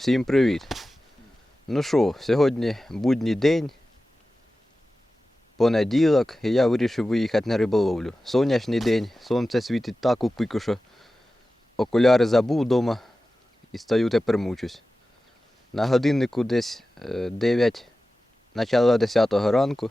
Всім привіт. Ну що, сьогодні будній день, понеділок, і я вирішив виїхати на риболовлю. Сонячний день, сонце світить так у пику, що окуляри забув вдома і стою тепер мучусь. На годиннику десь е, 9, начало 10 ранку,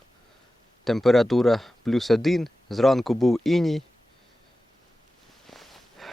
температура плюс 1, зранку був іній.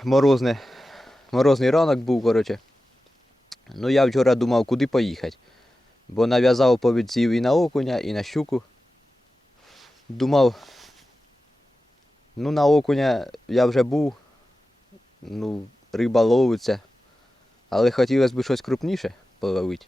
Морозне, морозний ранок був, коротше. Ну я вчора думав, куди поїхати. Бо нав'язав повідців і на окуня, і на щуку. Думав, ну на окуня я вже був, ну, риба ловиться. Але хотілося б щось крупніше половити.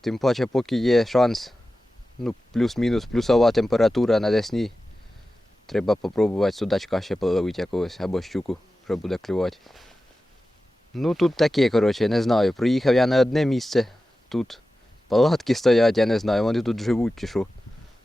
Тим паче, поки є шанс, ну, плюс-мінус, плюсова температура на десні. Треба попробувати судачка ще половити якогось або щуку, що буде клювати. Ну тут таке, коротше, не знаю. Приїхав я на одне місце, тут палатки стоять, я не знаю, вони тут живуть чи що,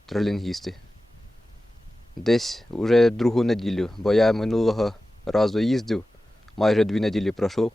тролінгісти. Десь уже другу неділю, бо я минулого разу їздив, майже дві неділі пройшло,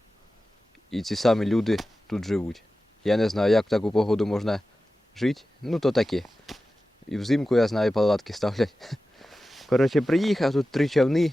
і ці самі люди тут живуть. Я не знаю, як в таку погоду можна жити, ну то таке. І взимку я знаю, палатки ставлять. Коротше, приїхав, тут три човни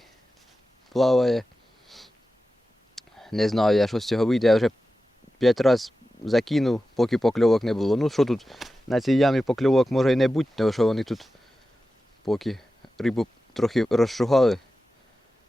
плаває. Не знаю, я що з цього вийде. Я вже п'ять разів закинув, поки покльовок не було. Ну що тут на цій ямі покльовок може і не бути, тому що вони тут поки рибу трохи розшугали.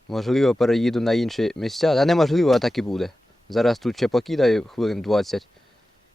Можливо, переїду на інші місця. Та неможливо, а так і буде. Зараз тут ще покидаю хвилин 20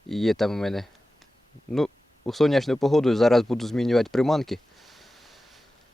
і є там у мене. Ну, у сонячну погоду зараз буду змінювати приманки.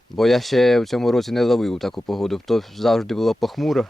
Бо я ще в цьому році не ловив таку погоду. То завжди було похмуро.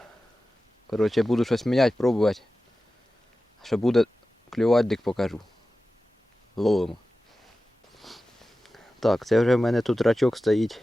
Коротше, буду щось міняти, пробувати. Що буде клювати, дик покажу. Ловимо. Так, це вже в мене тут рачок стоїть.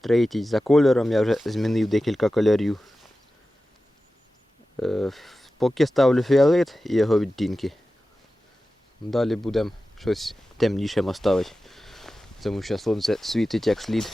Третій за кольором, я вже змінив декілька кольорів. Е, поки ставлю фіолет і його відтінки. Далі будемо щось темніше ставити. Тому що сонце світить як слід.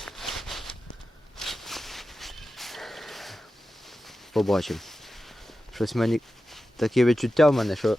Побачимо. Щось мені таке відчуття в мене, що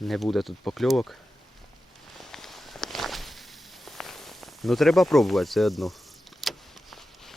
не буде тут покльовок. Ну треба пробувати все одно.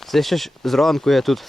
Це ще ж зранку я тут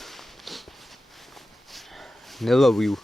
не ловив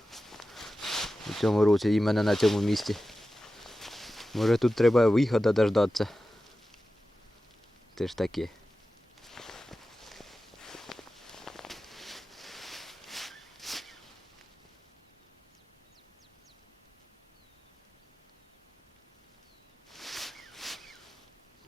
у цьому році іменно на цьому місці. Може тут треба виходу дождатися. Це ж таке.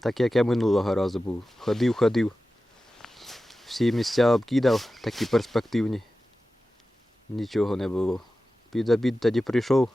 Так як я минулого разу був. Ходив, ходив. Всі місця обкидав, такі перспективні. Нічого не було. Під обід тоді прийшов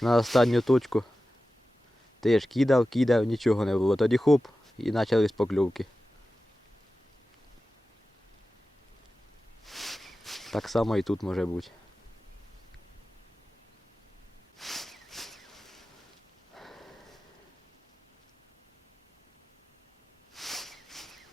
на останню точку. Теж кидав, кидав, нічого не було. Тоді хоп і почались покльовки. Так само і тут може бути.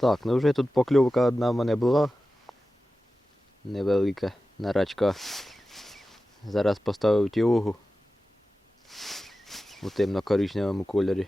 Так, ну вже тут покльовка одна в мене була. Невелика на рачка. Зараз поставив тіогу у темно-коричневому кольорі.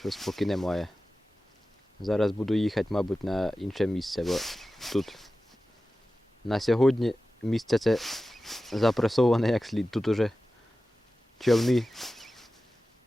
Щось поки немає. Зараз буду їхати, мабуть, на інше місце, бо тут на сьогодні місце це запресоване як слід. Тут уже човни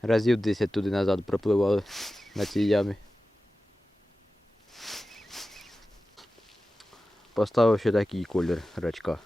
разів 10 туди назад пропливали на цій ямі. Поставив ще такий колір рачка.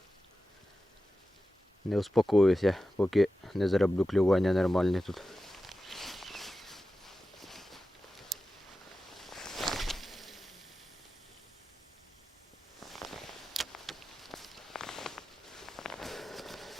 Не успокоюся, поки не зароблю клювання нормальне тут.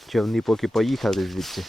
Човни поки поїхали звідси.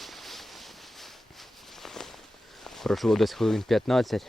Пройшло десь хвилин 15.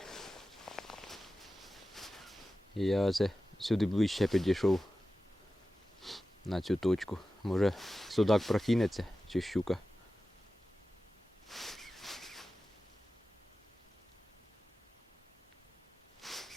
Я оце сюди ближче підійшов на цю точку. Може судак прокинеться чи щука.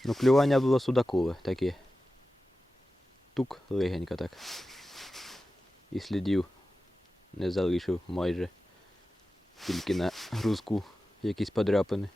Ну, клювання було судакове таке. Тук легенько так. І слідів не залишив майже. Тільки на грузку якісь подряпини.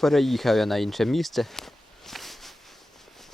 Переїхав я на інше місце.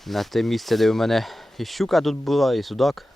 На те місце, де в мене і щука тут була, і судак.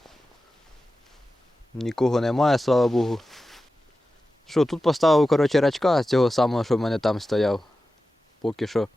Нікого немає, слава Богу. Що, тут поставив, коротше, рачка з цього самого, що в мене там стояв. Поки що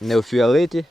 не у фіолеті,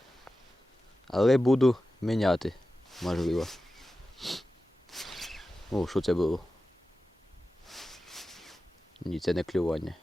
але буду міняти, можливо. О, що це було? Ні, це не клювання.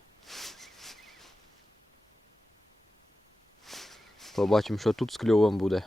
Побачимо, що тут з кльовом буде.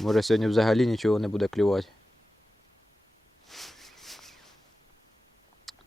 Може сьогодні взагалі нічого не буде клювати.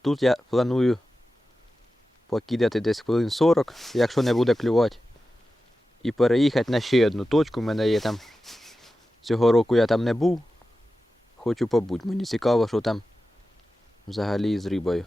Тут я планую покидати десь хвилин 40, якщо не буде клювати. І переїхати на ще одну точку. У мене є там. Цього року я там не був. Хочу побути. Мені цікаво, що там взагалі з рибою.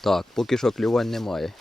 Так, поки що клювань немає.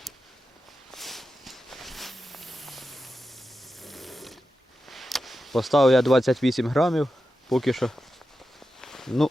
Поставив я 28 грамів, поки що. Ну,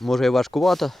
може і важкувато.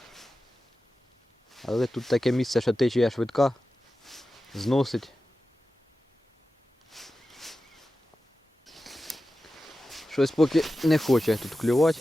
Але тут таке місце, що течія швидка, зносить. Щось поки не хоче тут клювати.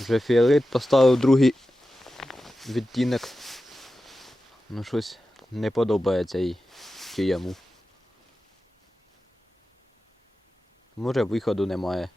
Вже фіолет поставив другий відтінок. Ну щось не подобається їй чи йому. Може виходу немає.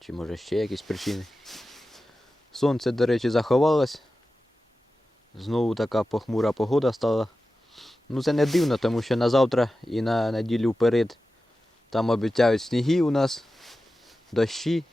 Чи може ще якісь причини. Сонце, до речі, заховалось. Знову така похмура погода стала. Ну це не дивно, тому що на завтра і на неділю вперед там обіцяють сніги у нас, дощі,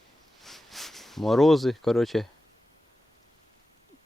морози, коротше.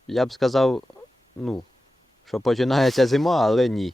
Я б сказав, ну, що починається зима, але ні.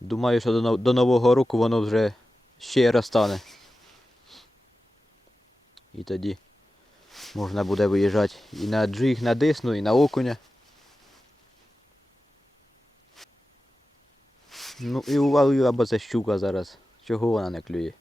Думаю, що до, Нового року воно вже ще розтане. І тоді можна буде виїжджати і на джиг, на десну, і на окуня. Ну і увалила б ця щука зараз. Чого вона не клює?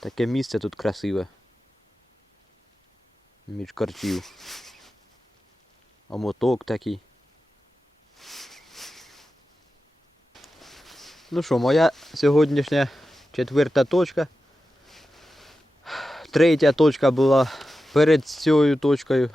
Таке місце тут красиве. Між корчів. Омоток такий. Ну що, моя сьогоднішня четверта точка. Третя точка була перед цією точкою.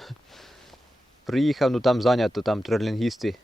Приїхав, ну там зайнято, там тролінгісти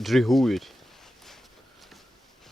джигують.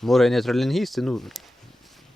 Може не тролінгісти, ну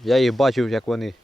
я їх бачив, як вони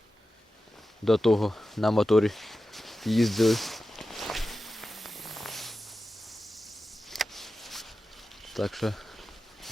до того на моторі їздили. Так що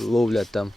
ловлять там.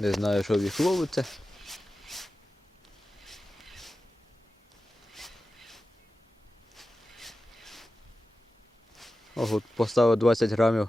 Не знаю, що в їх ловиться. Ого, поставив 20 грамів.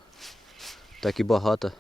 Так і багато.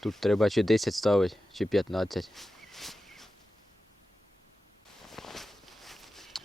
Тут треба чи 10 ставити, чи 15.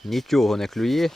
Нічого не клює.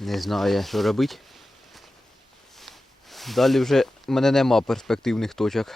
Не знаю що робити. Далі вже в мене нема перспективних точок.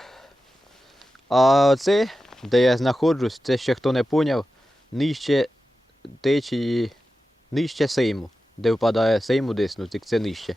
А це, де я знаходжусь, це ще хто не поняв, нижче течії, нижче сейму. Де впадає сейму десь, ну так це нижче.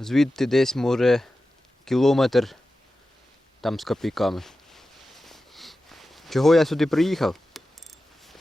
Звідти десь може кілометр там з копійками. Чого я сюди приїхав?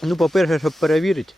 Ну, по-перше, щоб перевірити,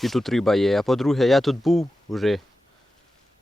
чи тут риба є. А по-друге, я тут був вже.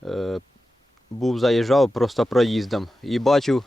Е, був заїжджав просто проїздом і бачив,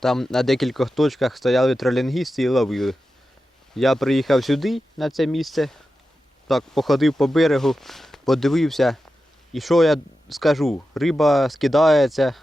там на декількох точках стояли тролінгісти і ловили. Я приїхав сюди, на це місце, так, походив по берегу, подивився. І що я скажу? Риба скидається,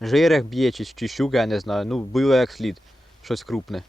жерех б'є чи, щука, я не знаю. Ну, було як слід, щось крупне.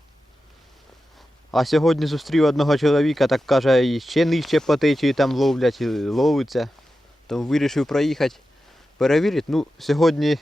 А сьогодні зустрів одного чоловіка, так каже, і ще нижче по течії там ловлять і ловиться. Тому вирішив проїхати, перевірити. Ну, сьогодні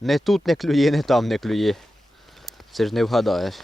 Не тут не клює, не там не клює. Це ж не вгадаєш.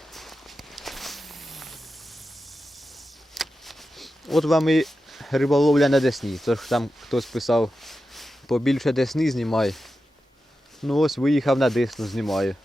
От вам і риболовля на Десні. Тож там хтось писав, побільше Десни знімай. Ну ось виїхав на Десну, знімаю.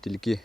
Тільки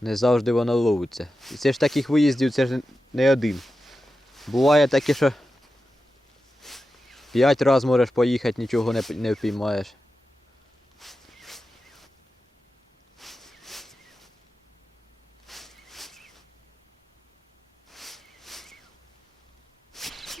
не завжди воно ловиться. І це ж таких виїздів, це ж не один. Буває таке, що п'ять разів можеш поїхати, нічого не, не впіймаєш.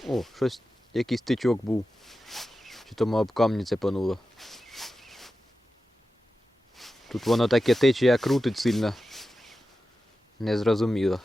О, щось, якийсь тичок був. Чи то об камні цепануло. Тут воно таке течія крутить сильно. Незрозуміло.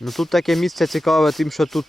Ну тут таке місце цікаве тим, що тут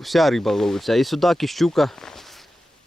вся риба ловиться. І судак, і щука.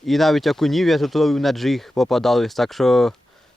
І навіть окунів я тут ловив на джиг попадались. Так що,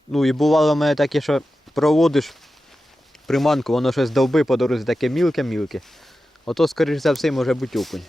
ну і бувало в мене таке, що проводиш приманку, воно щось довби по дорозі таке мілке-мілке. Ото, скоріш за все, може бути окунь.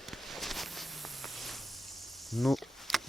Ну,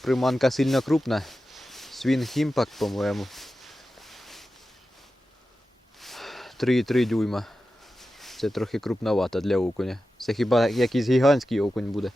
приманка сильно крупна. Swing Impact, по-моєму. 3,3 дюйма. Це трохи крупновато для окуня. Це хіба якийсь гігантський окунь буде.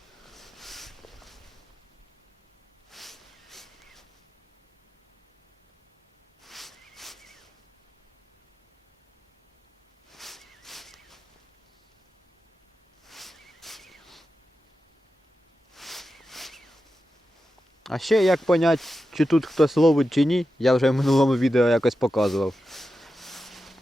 А ще як понять, чи тут хтось ловить чи ні, я вже в минулому відео якось показував.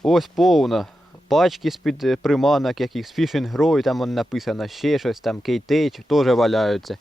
Ось повна. Пачки з-під е, приманок, якихось фішинг грой, там написано ще щось, там кейтейч теж валяються.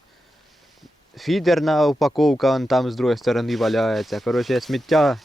Фідерна упаковка там з другої сторони валяється. Коротше, сміття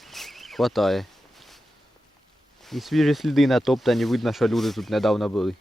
хватає. І свіжі сліди натоптані, видно, що люди тут недавно були.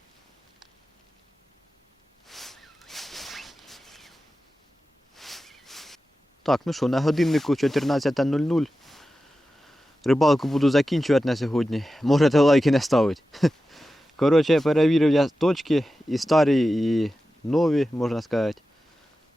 Так, ну що, на годиннику 14.00. Рибалку буду закінчувати на сьогодні. Можете лайки не ставити. Коротше, перевірив я точки і старі, і нові, можна сказати.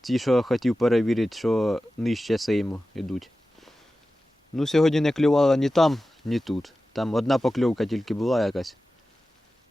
Ті, що хотів перевірити, що нижче сейму йдуть. Ну, сьогодні не клювало ні там, ні тут. Там одна покльовка тільки була якась.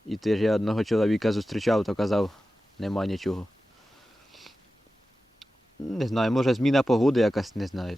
І теж я одного чоловіка зустрічав, то казав, нема нічого. Не знаю, може зміна погоди якась, не знаю.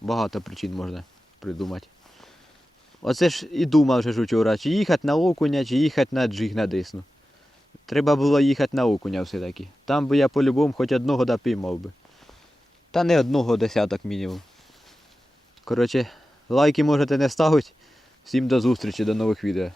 Багато причин можна придумати. Оце ж і думав же ж вчора, чи їхати на окуня, чи їхати на джиг на десну. Треба було їхати на окуня все-таки. Там би я по-любому хоч одного допіймав би. Та не одного десяток мінімум. Коротше, лайки можете не ставити. Всім до зустрічі, до нових відео.